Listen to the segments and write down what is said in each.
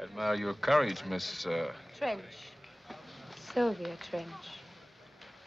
I admire your courage, Miss. Uh... Trench. Sylvia Trench.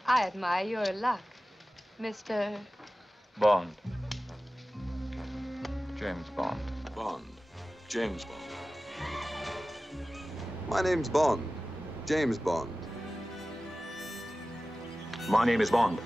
I admire your luck, Mr. Bond. James Bond. Bond. James Bond. My name's Bond. James Bond. My name is Bond.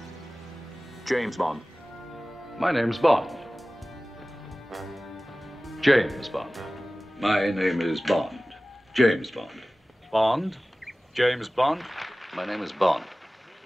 James Bond. My name's Bond. James Bond. My name is Bond. James Bond. Bond? James Bond? My name is Bond.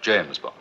James Bond.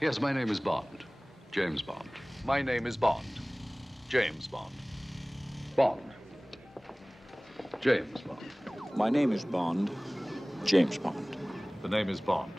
Yes, my name is Bond. James Bond. My name is Bond. James Bond. Bond. James Bond. My name is Bond. James Bond. The name is Bond.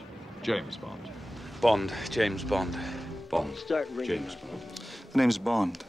James Bond. Bond. James Bond. Bond. James Bond. The name's Bond.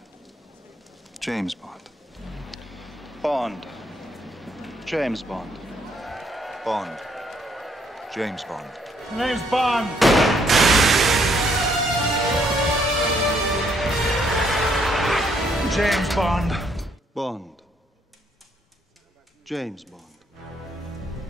James Bond. Bond. James Bond. Bond. James Bond. The name's Bond. James Bond. Bond. James Bond.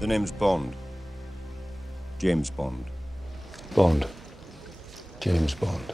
The name's Bond. James Bond. Bond. James Bond.